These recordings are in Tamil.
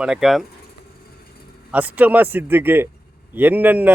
வணக்கம். அஷ்டமா சித்துக்கு என்னென்ன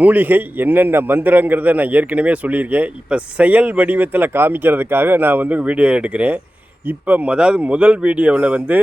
மூலிகை என்னென்ன மந்திரங்கிறத நான் ஏற்கனவே சொல்லியிருக்கேன். இப்போ செயல் வடிவத்தில் காமிக்கிறதுக்காக நான் வந்து வீடியோ எடுக்கிறேன். இப்போ அதாவது முதல் வீடியோவில் வந்து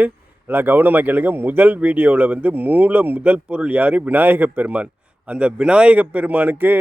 நல்லா கவனமாக கேளுங்க. முதல் வீடியோவில் வந்து மூல முதல் பொருள் யார்? விநாயக பெருமான். அந்த விநாயக பெருமானுக்கு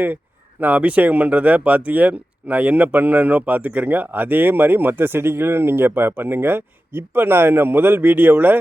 நான் அபிஷேகம் பண்ணுறத பார்த்திய நான் என்ன பண்ணணும் பார்த்துக்கிறேங்க அதே மாதிரி மற்ற செடிகளும் நீங்கள் ப பண்ணுங்கள் இப்போ நான் என்ன முதல் வீடியோவில்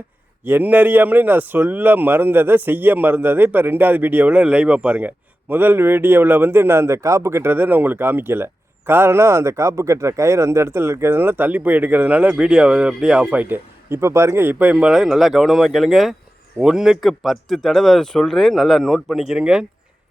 என்னறியாமலே நான் சொல்ல மறந்ததை செய்ய மறந்ததை இப்போ ரெண்டாவது வீடியோவில் லைவாக பாருங்கள் முதல் வீடியோவில் வந்து நான் அந்த காப்பு கட்டுறதை நான் உங்களுக்கு காமிக்கலை. காரணம் அந்த காப்பு கட்டுற கயிறு அந்த இடத்துல இருக்கிறதுனால தள்ளி போய் எடுக்கிறதுனால வீடியோ அப்படியே ஆஃப் ஆகிட்டு இப்போ பாருங்கள் இப்போ இம்ம நல்லா கவனமாக கேளுங்க. ஒன்றுக்கு பத்து தடவை சொல்கிறேன் நல்லா நோட் பண்ணிக்கிறேங்க.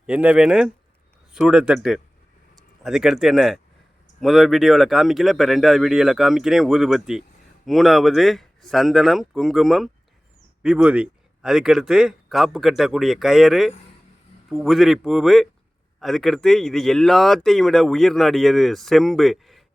என்ன வேணும் சூடத்தட்டு அதுக்கடுத்து என்ன? முதல் வீடியோவில் காமிக்கல இப்போ ரெண்டாவது வீடியோவில் காமிக்கிறேன் ஊதுபத்தி. மூணாவது சந்தனம் குங்குமம் விபூதி. அதுக்கடுத்து காப்பு கட்டக்கூடிய கயிறு உதிரி பூவு. அதுக்கடுத்து இது எல்லாத்தையும் விட உயிர் நாடியது செம்பு.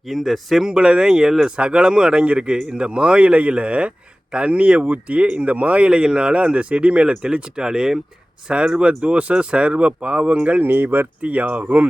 இந்த செம்பில் தான் எல்லா சகலமும் அடங்கியிருக்கு. இந்த மா இலையில் தண்ணியை ஊற்றி இந்த மா இலையினால் அந்த செடி மேலே தெளிச்சிட்டாலே சர்வ தோஷ சர்வ பாவங்கள் நிவர்த்தியாகும்.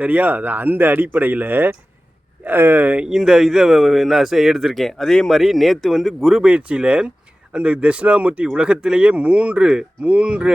சரியா? அது அந்த அடிப்படையில் இந்த இதை நான் எடுத்திருக்கேன். அதே மாதிரி நேற்று வந்து குரு பயிற்சியில் அந்த தட்சிணாமூர்த்தி உலகத்திலேயே மூன்று மூன்று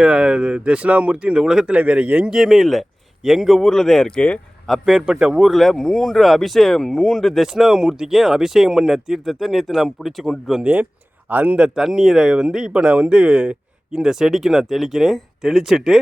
தட்சிணாமூர்த்தி இந்த உலகத்தில் வேறு எங்கேயுமே இல்லை. எங்கள் ஊரில் தான் இருக்குது அப்பேற்பட்ட ஊரில் மூன்று அபிஷேகம் மூன்று தட்சிணாமூர்த்திக்கும் அபிஷேகம் பண்ண தீர்த்தத்தை நேற்று நான் பிடிச்சி கொண்டுட்டு வந்தேன். அந்த தண்ணீரை வந்து இப்போ நான் வந்து இந்த செடிக்கு நான் தெளிக்கிறேன். தெளிச்சிட்டு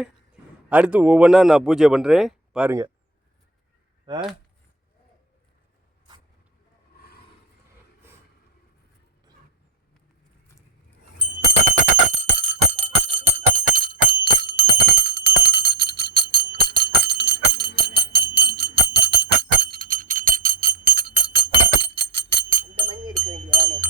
அடுத்து ஒவ்வொன்றா நான் பூஜை பண்ணுறேன் பாருங்கள் ஆ?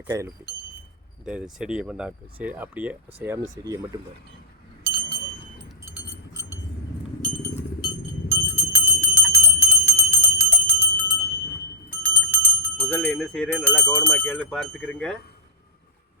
இதை கையில் இப்படி இந்த இது செடியை பண்ணாக்கு செ அப்படியே செய்யாமல் செடியை மட்டும் பாரு. முதல்ல என்ன செய்கிறேன் நல்லா கவனமாக கேள்வி பார்த்துக்கிறேங்க.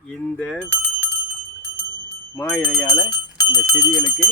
இந்த மா இலையால் இந்த செடிகளுக்கு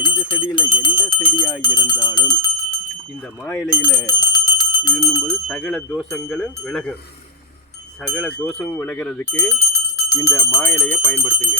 எந்த செடியில் எந்த செடியாக இருந்தாலும் இந்த மா இலையில் இருந்தும்போது சகல தோஷங்களும் விலகும். சகல தோஷமும் விலகிறதுக்கு இந்த மா இலையை பயன்படுத்துங்க.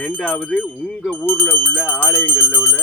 ரெண்டாவது உங்கள் ஊரில் உள்ள ஆலயங்களில் உள்ள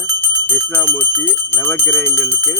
தட்சிணாமூர்த்தி நவக்கிரகங்களுக்கு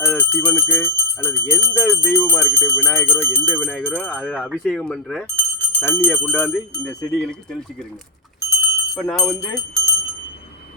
அல்லது சிவனுக்கு அல்லது எந்த தெய்வமாக இருக்கட்டும் விநாயகரோ எந்த விநாயகரோ அதில் அபிஷேகம் பண்ணுற தண்ணியை கொண்டாந்து இந்த செடிகளுக்கு தெளிச்சுக்கிறேங்க இப்போ நான் வந்து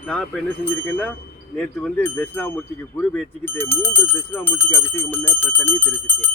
நான் இப்போ என்ன செஞ்சுருக்கேன்னா நேற்று வந்து தட்சிணாமூர்த்திக்கு குரு பேச்சுக்கு மூன்று தட்சிணாமூர்த்திக்கு அபிஷேகம் பண்ண இப்போ தண்ணியை தெளிச்சிருக்கேன்.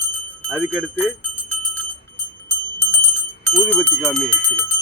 அதுக்கடுத்து ஊதுபத்தி காமி வச்சுருக்கேன்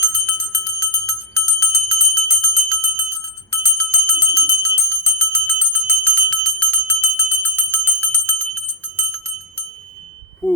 பூ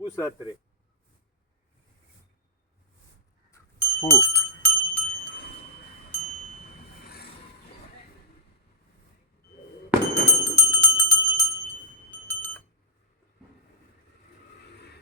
பூ சாத்துரு பூ.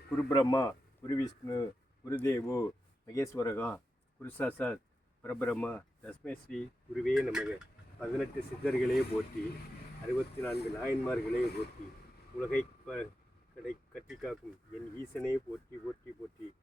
குரு பிரம்மா குரு விஷ்ணு குருதேவோ மகேஸ்வரகா குருசாசாத் பரபிரம்மா தஸ்மை ஸ்ரீ குருவே நமக. பதினெட்டு சித்தர்களே போற்றி அறுபத்தி நான்கு நாயன்மார்களே போற்றி உலகை ப- கடை கட்டி காக்கும் என் ஈசனே போற்றி போற்றி போற்றி.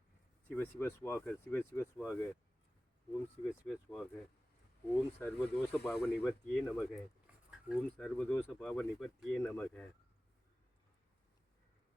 சிவ சிவ சுவாக சிவ சிவ சுவாக. ஓம் சிவ சிவ சுவாக. ஓம் சர்வதோஷ பாவ நிவர்த்தியே நமக. ஓம் சர்வதோஷ பாவ நிவர்த்தியே நமக.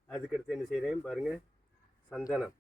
அதுக்கடுத்து என்ன செய்கிறேன் பாருங்கள் சந்தனம்.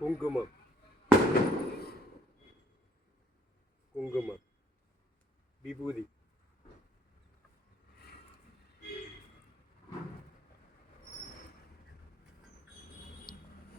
குங்குமம். குங்குமம். விபூதி.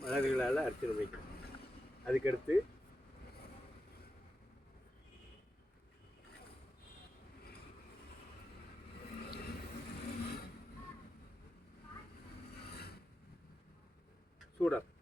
மலர்களால் அர்ச்சனை வைக்கணும் அதுக்கடுத்து சூடம்.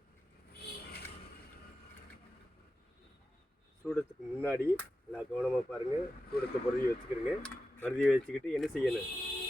சூடத்துக்கு முன்னாடி நல்லா கவனமாக பாருங்கள் சூடத்தை பருதி வச்சுக்கிடுங்க பருதி வச்சுக்கிட்டு என்ன செய்யணும்?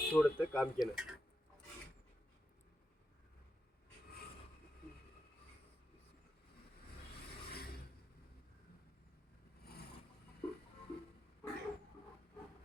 சூடத்தை காமிக்கணும்.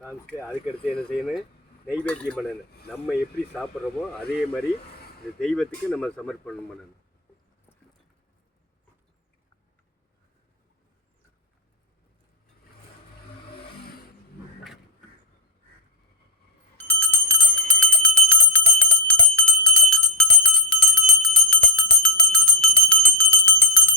காமிச்சுட்டு அதுக்கடுத்து என்ன செய்யணும்? நைவேத்தியம் பண்ணணும். நம்ம எப்படி சாப்பிட்றோமோ அதே மாதிரி இந்த தெய்வத்துக்கு நம்ம சமர்ப்பணம் பண்ணணும்.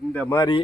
இந்த மாதிரி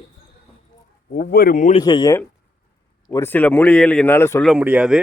ஒவ்வொரு மூலிகையும் ஒரு சில மூலிகைகள் என்னால் சொல்ல முடியாது.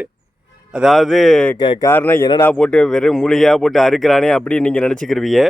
அதாவது க காரணம் என்னடா போட்டு வெறும் மூலிகையாக போட்டு அறுக்கிறானே அப்படின்னு நீங்கள் நினச்சிக்கிருவீங்க.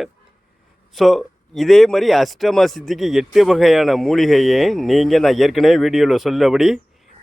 ஸோ இதே மாதிரி அஷ்டமா சித்திக்கு எட்டு வகையான மூலிகையை நீங்கள் நான் ஏற்கனவே வீடியோவில் சொல்லபடி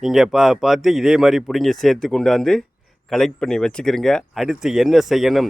நீங்கள் பா பார்த்து இதே மாதிரி பிடிங்கி சேர்த்து கொண்டாந்து கலெக்ட் பண்ணி வச்சுக்கிறீங்க அடுத்து என்ன செய்யணும்?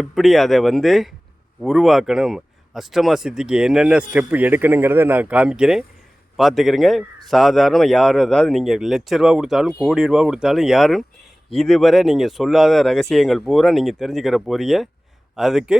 எப்படி அதை வந்து உருவாக்கணும்? அஷ்டமா சித்திக்கு என்னென்ன ஸ்டெப்பு எடுக்கணுங்கிறத நான் காமிக்கிறேன். பார்த்துக்கிறேங்க. சாதாரணமாக யாரும் அதாவது நீங்கள் லட்ச ரூபா கொடுத்தாலும் கோடி ரூபா கொடுத்தாலும் யாரும் இதுவரை நீங்கள் சொல்லாத ரகசியங்கள் பூரா நீங்கள் தெரிஞ்சுக்கிற போறிய அதுக்கு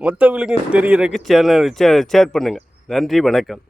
மற்றவங்களுக்கும் தெரிகிறதுக்கு சேனல் ஷேர் பண்ணுங்கள் நன்றி வணக்கம்.